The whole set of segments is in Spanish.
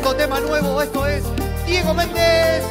tema nuevo. Esto es Diego Méndez.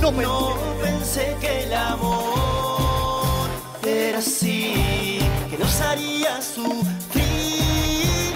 No pensé, no pensé que el amor era así, que nos haría sufrir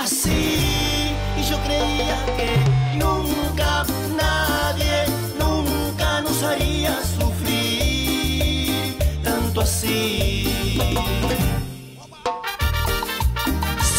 así. Y yo creía que nunca nadie, nunca nos haría sufrir tanto así.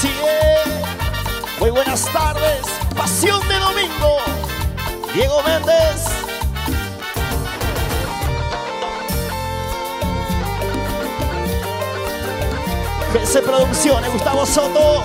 Sí, muy buenas tardes, pasión GC Producciones, Gustavo Soto.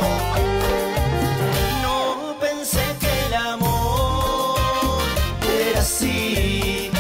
No pensé que el amor era así,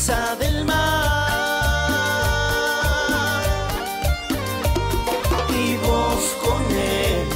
brisa del mar. Y vos con él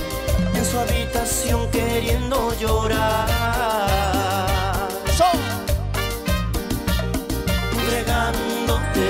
en su habitación queriendo llorar. Entregándote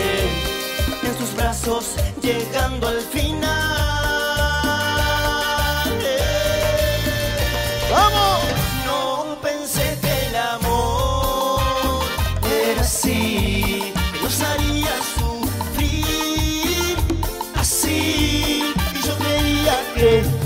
en sus brazos, llegando al final.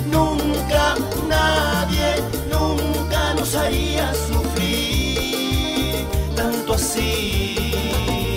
Nunca nadie, nunca nos haría sufrir tanto así.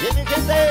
Bien, mi gente,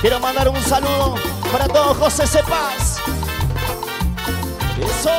quiero mandar un saludo para todos José Cepaz. Eso.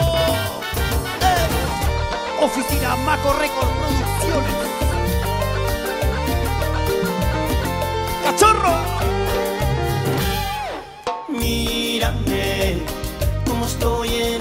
Eh. Oficina Maco Record Producciones.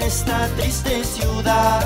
Esta triste ciudad.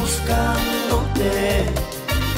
Buscándote,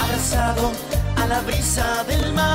abrazado a la brisa del mar.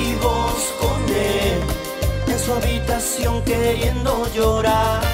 Y vos con él en su habitación queriendo llorar.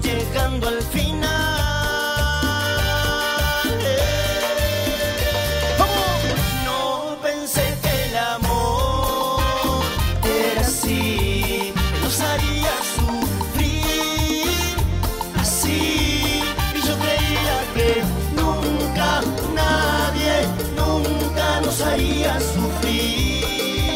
Llegando al final.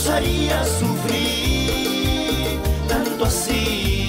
Nos haría sufrir tanto así.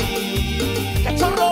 ¡Cachorro!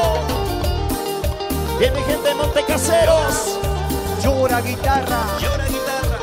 Bien, mi gente de Montecaseros. Llora guitarra. Llora guitarra.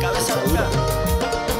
Cabeza dura.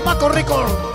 Maco Record.